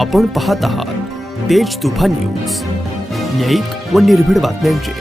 आपण पाहत आहात तेज तुफान न्यूज. न्यायिक व निर्भीड बातम्यांचे.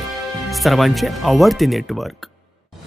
सर्वांचे आवडते नेटवर्क.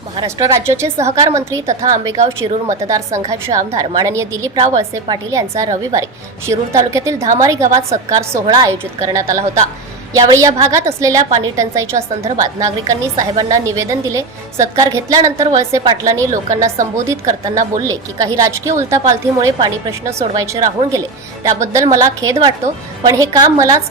महाराष्ट्र राज्याचे सहकार मंत्री तथा आंबेगाव शिरूर मतदारसंघाचे आमदार माननीय दिलीपराव वळसे पाटील यांचा रविवारी शिरूर तालुक्यातील धामारी गावात सत्कार सोहळा आयोजित करण्यात आला होता. यावेळी या भागात असलेल्या पाणी टंचाईच्या संदर्भात नागरिकांनी साहेबांना निवेदन दिले. सत्कार घेतल्यानंतर वळसे पाटलांनी लोकांना संबोधित करताना बोलले की काही राजकीय उलथापालथीमुळे पाणी प्रश्न सोडवायचे राहून गेले. त्याबद्दल मला खेद वाटतो पण हे काम मलाच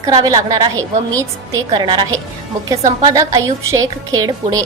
करावे लागणार आहे व मीच ते करणार आहे. मुख्य संपादक अयुब शेख खेड पुणे.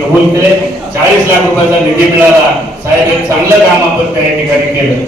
कबूल केले. चाळीस लाख रुपयाचा निधी मिळाला. साहेब चांगलं काम आपण त्या ठिकाणी केलं.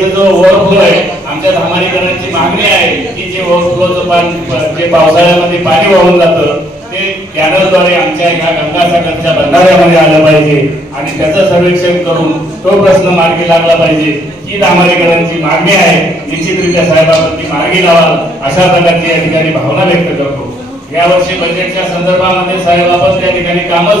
जो ओव्हरफ्लो आहे आमच्या धामारीकरांची मागणी आहे की जे ओव्हरफ्लोचं पाणी जे पावसाळ्यामध्ये पाणी वाहून जातं ते कॅनलद्वारे आमच्या ह्या गंगासागरच्या बंधाऱ्यामध्ये आलं पाहिजे. आणि त्याचं सर्वेक्षण करून तो प्रश्न मार्गी लागला पाहिजे. ही धामारीकरांची मागणी आहे. निश्चितरित्या साहेबांवरती मार्गी लावाल अशा प्रकारची या ठिकाणी भावना व्यक्त करतो. यावर्षी बजेटच्या संदर्भामध्ये साहेब आपण त्या ठिकाणी कामं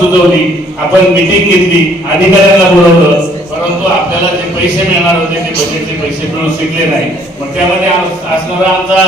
सुचवली आपण मिटिंग घेतली अधिकाऱ्यांना बोलवलं परंतु आपल्याला जे पैसे मिळणार होते ते बजेट बजेटचे पैसे मिळून शिकले नाही. मग त्यामध्ये असणारा आमचा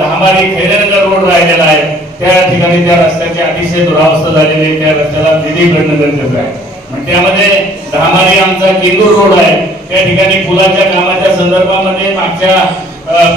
धामारी खैरेनगर रोड राहिलेला आहे. त्या ठिकाणी त्या रस्त्याची अतिशय दुरावस्था झालेली आहे. त्या रस्त्याला निधी मिळणं गरजेचं आहे. मग त्यामध्ये धामारी आमचा केंदूर रोड आहे. त्या ठिकाणी पुलाच्या कामाच्या संदर्भामध्ये मागच्या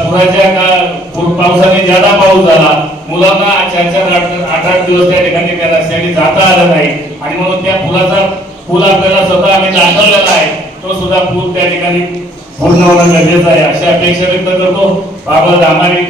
पुराच्या का पावसाने ज्यादा पाऊस झाला मुलांना चार चार आठ आठ आठ दिवस त्या ठिकाणी त्या रस्त्याने जाता आलं नाही. आणि म्हणून त्या पुलाचा पूल आपल्याला स्वतः आम्ही दाखवलेला आहे. तो सुद्धा पूल त्या ठिकाणी पूर्ण होणं गरजेचं आहे. अशी अपेक्षा व्यक्त करतो. बाबा धामारी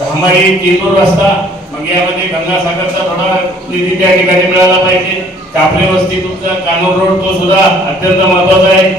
धामारी केतूर रस्ता मग यामध्ये गंगासागरचा थोडा निधी त्या ठिकाणी मिळाला पाहिजे. कापरे वस्ती तुमचा कानूर रोड तो सुद्धा अत्यंत महत्त्वाचा आहे.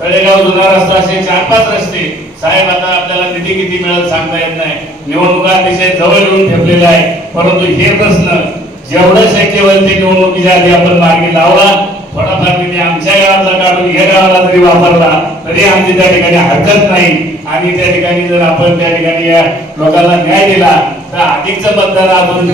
तळेगाव जुना रस्ता असे चार पाच रस्ते. साहेब आता आपल्याला निधी किती मिळेल सांगता येत नाही. निवडणुका अतिशय जवळ येऊन ठेवलेल्या आहे. परंतु हे प्रश्न जेवढं शक्य होईल ते निवडणुकीच्या आधी आपण मार्गी लावला थोडाफार निधी आमच्या गावाला काढून हे गावाला जरी वापरला तरी आमची त्या ठिकाणी हरकत नाही. आणि त्या ठिकाणी जर आपण त्या ठिकाणी या लोकांना न्याय दिला तर अधिकचं मतदान आपण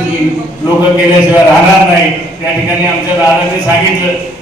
लोक केल्याशिवाय राहणार नाही. त्या ठिकाणी आमच्या दादांनी सांगितलं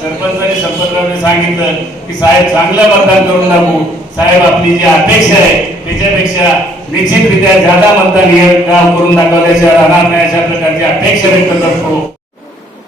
सरपंचाने संपतरावने सांगितलं की साहेब चांगलं मतदान करून टाकू साहेब आपली जी अपेक्षा आहे त्याच्यापेक्षा निश्चितरित्या ज्यादा मतदान हे गाव करून दाखवल्याशिवाय राहणार नाही अशा प्रकारची अपेक्षा व्यक्त करतो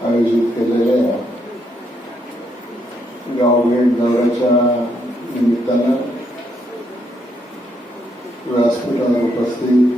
आयोजित केलेल्या दौऱ्याच्या निमित्तानं व्यासपीठावर उपस्थित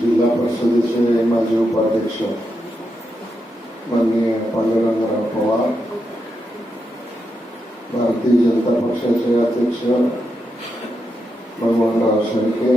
जिल्हा परिषदेचे माजी उपाध्यक्ष माननीय पांडुरंगराव पवार भारतीय जनता पक्षाचे अध्यक्ष भगवानराव शेळके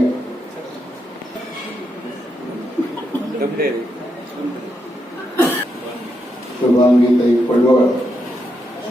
शुभांगीताई पडवळ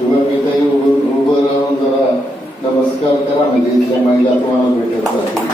शुभांगीताई उभं उभं राहून जरा नमस्कार करा. म्हणजे इथल्या महिला तुम्हाला भेटत जातील.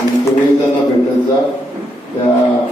आणि तुम्ही त्यांना भेटत जा. त्या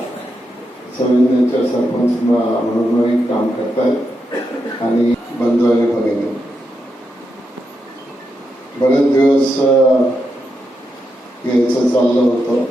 संवेदनेच्या सरपंच म्हणून म्हणूनही काम करतायत. आणि बंधू आणि भगिनी बरेच दिवस यायचं चाललं होतं.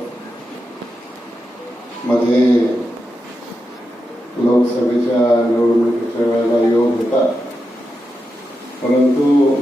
मध्ये लोकसभेच्या निवडणुकीच्या वेळेला योग होता. परंतु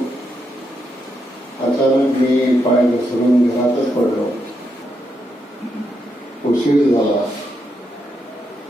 अचानक मी पाय घसरून घरातच पडलो. उशीर झाला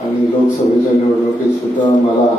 आणि लोकसभेच्या निवडणुकीत सुद्धा मला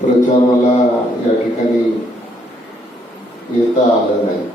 प्रचाराला या ठिकाणी येता आलं नाही.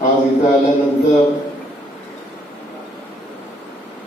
आज इथं आल्यानंतर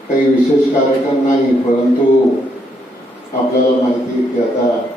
काही विशेष कार्यक्रम नाही परंतु आपल्याला माहिती की आता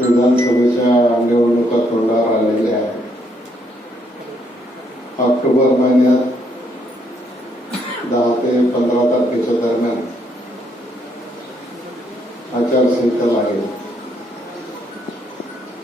विधानसभेच्या निवडणुका तोंडावर आलेल्या आहेत. ऑक्टोबर महिन्यात दहा ते पंधरा तारखेच्या दरम्यान आचारसंहिता लागेल.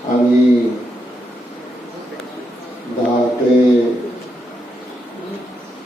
आणि दहा ते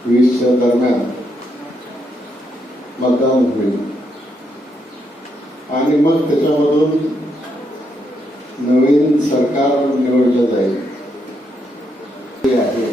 वीसच्या दरम्यान मतदान होईल. आणि मग त्याच्यामधून नवीन सरकार निवडलं जाईल. ते आहे.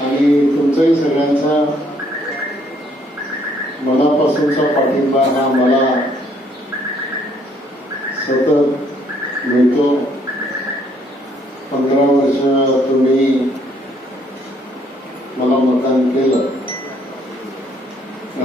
आणि तुमचाही सगळ्यांचा मनापासूनचा पाठिंबा हा मला सतत मिळतो. पंधरा वर्ष तुम्ही मला मतदान केलं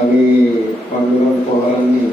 आणि पांडुरंग पवारांनी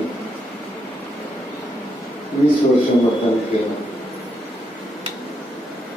वीस वर्ष मतदान केलं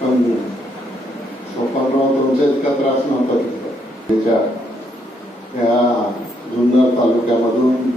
पण सोपानराव तुमचा इतका त्रास नव्हता तिथं. त्याच्या त्या जुन्नर तालुक्यामधून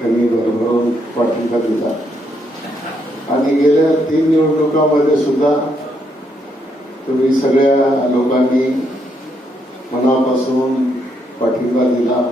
त्यांनी भरभरून पाठिंबा दिला. आणि गेल्या तीन निवडणुकामध्ये सुद्धा तुम्ही सगळ्या लोकांनी मनापासून पाठिंबा दिला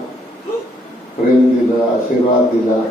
प्रेम दिलं आशीर्वाद दिला.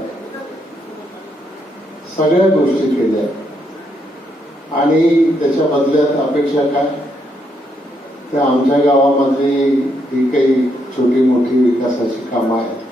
सगळ्या गोष्टी केल्या. आणि त्याच्या बदल्यात अपेक्षा काय? तर आमच्या गावामध्ये ही काही छोटी मोठी विकासाची कामं आहेत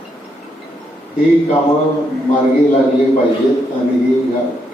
ही कामं मार्गी लागली पाहिजेत आणि ही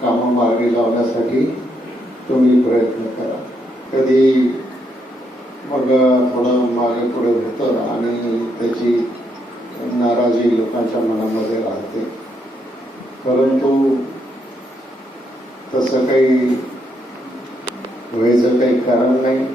कामं मार्गी लावण्यासाठी तुम्ही प्रयत्न करा. कधी मग थोडं मागे पुढे होतं आणि त्याची नाराजी लोकांच्या मनामध्ये राहते. परंतु तसं काही व्हायचं काही कारण नाही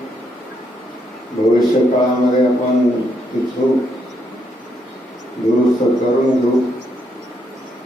भविष्य काळामध्ये आपण ती चूक दुरुस्त करून घेऊ.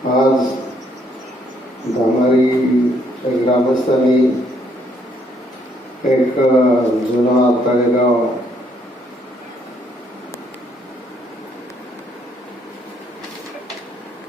आज धामारीच्या ग्रामस्थांनी एक जुना तळेगाव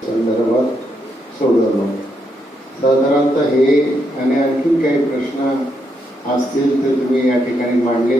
संदर्भात सोडवलं. साधारणतः हे आणि आणखी काही प्रश्न असतील तर तुम्ही या ठिकाणी मांडले.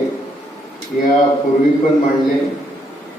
यापूर्वी पण मांडले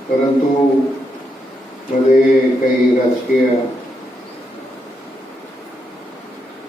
परंतु मध्ये काही राजकीय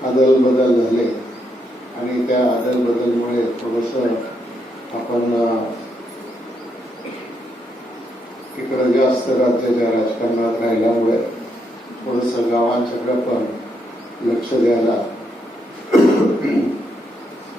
अदलबदल झाले आणि त्या अदलबदलमुळे थोडस आपण इकडं जास्त राज्याच्या राजकारणात राहिल्यामुळे थोडस गावांच्याकडे पण लक्ष द्यायला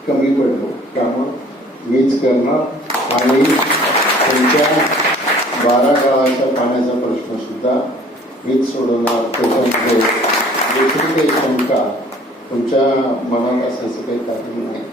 कमी मीच करणार आणि तुमच्या बारा काळाच्या पाण्याचा प्रश्न सुद्धा मीच सोडवणार त्याच्यामध्ये दुसरी काही शंका तुमच्या मनात असायचं काही कारण नाही.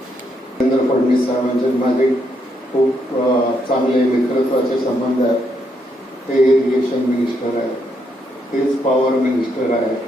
देवेंद्र फडणवीस साहेबांचे माझे खूप चांगले मित्रत्वाचे संबंध आहेत. ते इरिगेशन मिनिस्टर आहेत. तेच पॉवर मिनिस्टर आहेत.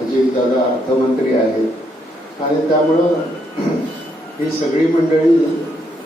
अजितदादा अर्थमंत्री आहेत. आणि त्यामुळं ही सगळी मंडळी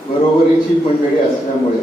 बरोबरीची मंडळी असल्यामुळे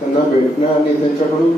त्यांना भेटणं आणि त्यांच्याकडून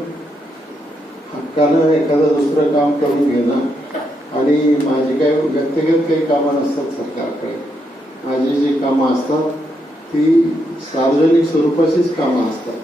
हक्कानं एखादं दुसरं काम करून घेणं आणि माझी काही व्यक्तिगत काही कामं नसतात सरकारकडे. माझी जी कामं असतात ती सार्वजनिक स्वरूपाचीच कामं असतात.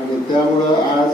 आणि त्यामुळं आज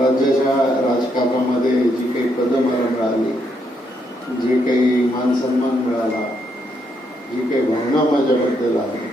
राज्याच्या राजकारणामध्ये जी काही पदं मला मिळाली जे काही मानसन्मान मिळाला जी काही भावना माझ्याबद्दल आहे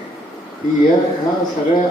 ती या ह्या सगळ्या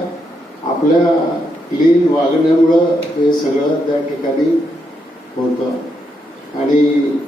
आपल्या क्लीन वागण्यामुळं हे सगळं त्या ठिकाणी होतं. आणि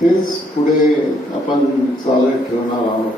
तेच पुढे आपण चालत ठेवणार आहोत.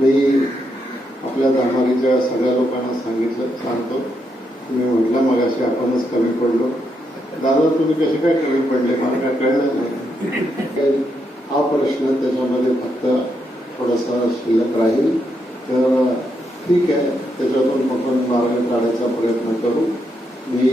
मी आपल्या धामारीच्या सगळ्या लोकांना सांगितलं सांगतो. मी म्हटलं मगाशी आपणच कमी पडलो. दादा तुम्ही कसे काय कमी पडले? मला काय कळलं नाही. काय हा प्रश्न त्याच्यामध्ये फक्त थोडासा शिल्लक राहील. तर ठीक आहे त्याच्यातून आपण मार्ग काढायचा प्रयत्न करू. मी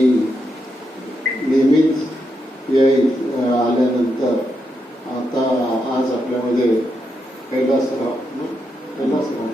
नेहमीच या आल्यानंतर. आता आज आपल्यामध्ये कैलासराव कैलासराव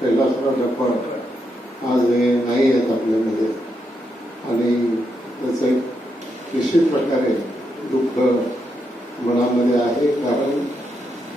कैलासराव डप्पड आज हे नाही आहेत आपल्यामध्ये. आणि त्याचं एक निश्चित प्रकारे दुःख मनामध्ये आहे कारण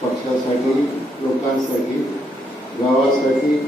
पक्षासाठी लोकांसाठी गावासाठी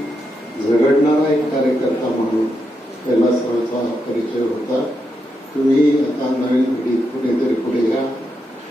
झगडणारा एक कार्यकर्ता म्हणून कैलासरावचा परिचय होता. तुम्ही आता नवीन पिढी कुठेतरी पुढे या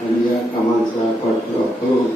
आणि या कामांचा पाठपुरावा करून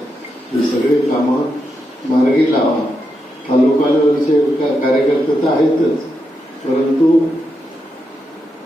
ही सगळी कामं मार्गी लावा. तालुका लेवलचे का- कार्यकर्ते तर आहेतच परंतु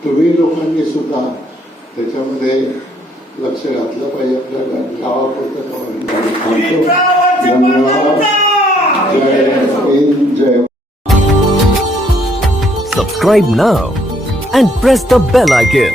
तुम्ही लोकांनी सुद्धा त्याच्यामध्ये लक्ष घातलं पाहिजे आपल्या गा- गावापुरतं काम थांबतो धन्यवाद जय हिंद जय Subscribe now and press the bell icon.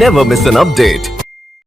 Never miss an update.